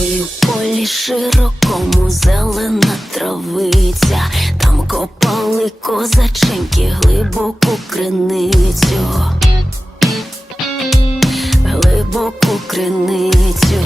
полі широкому зелена травиця, там копали козаченьки глибоку криницю, глибоку криницю.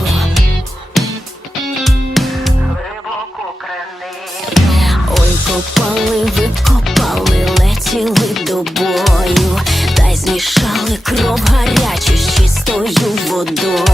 Ой, копали, викопали, летіли до бою, та й змішали кров гарячу з чистою водою.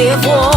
Криниці воду,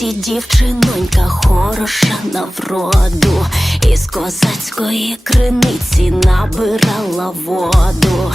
Вранці дівчинонька хороша на вроду, із козацької криниці набирала воду,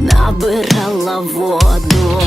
набирала воду.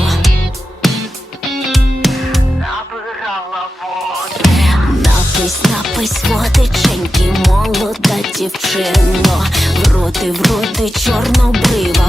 Напись, напись водиченьки, молода дівчино, вроди, вроди чорнобрива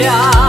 земля.